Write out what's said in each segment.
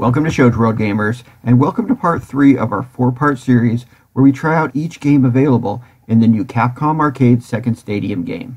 Welcome to Shojworld Gamers, and welcome to part 3 of our 4-part series where we try out each game available in the new Capcom Arcade Second Stadium game.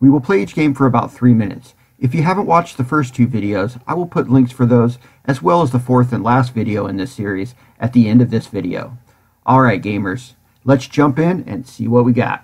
We will play each game for about 3 minutes. If you haven't watched the first two videos, I will put links for those, as well as the fourth and last video in this series, at the end of this video. Alright gamers, let's jump in and see what we got.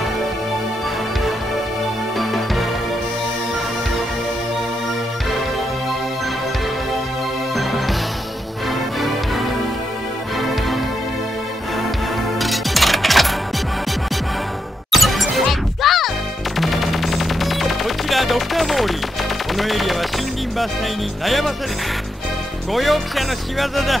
業だ。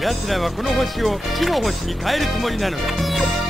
奴らはこの星を地の星に変えるつもりなのだ。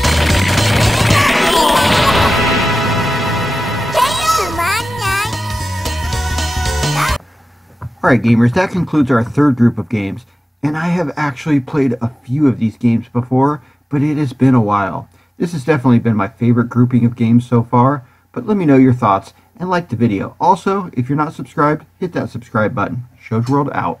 Alright gamers, that concludes our third group of games, and I have actually played a few of these games before, but it has been a while. This has definitely been my favorite grouping of games so far, but let me know your thoughts and like the video. Also, if you're not subscribed, hit that subscribe button. Shojworld out.